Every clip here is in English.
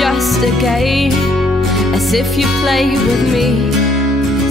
just a game, as if you play with me.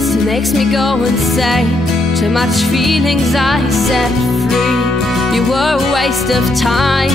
Still makes me go insane. Too much feelings I set free. You were a waste of time.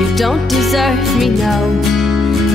You don't deserve me, no.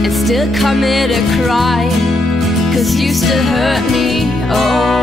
And still commit a crime. Cause you still hurt me. Oh,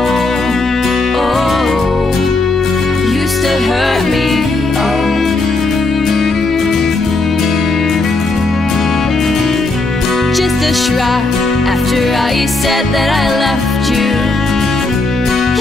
A shrug after I said that I left you.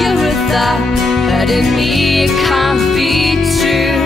You were thought hurting me, it can't be true.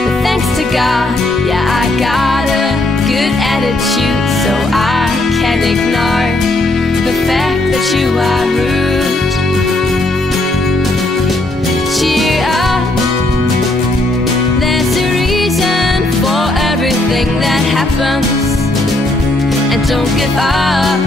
But thanks to God, yeah, I got a good attitude, so I can ignore the fact that you are rude. Cheer up, there's a reason for everything that happens, and don't give up.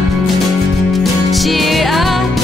Cheer up,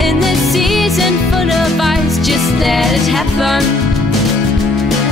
in this season full of ice, just let it happen,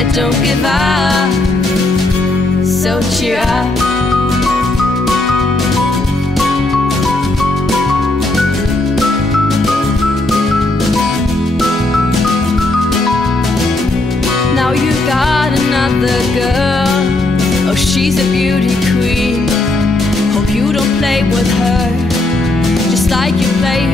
and don't give up. So cheer up.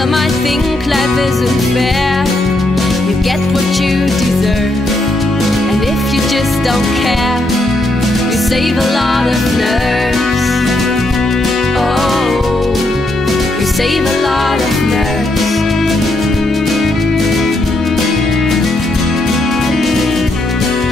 Some might think life isn't fair. You get what you deserve, and if you just don't care, you save a lot of nerves. Oh, you save a lot of nerves.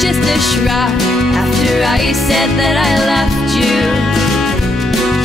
just a shrug after I said that I left you.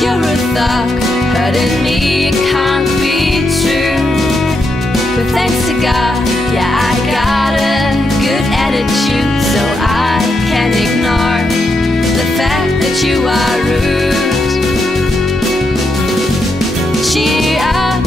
You're a thug, me, it can't be true. But thanks to God, yeah, I got a good attitude, so I can ignore the fact that you are rude. Cheer up,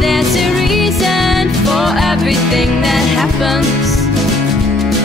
there's a reason for everything that happens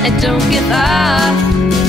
and don't give up.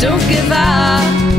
Don't give up.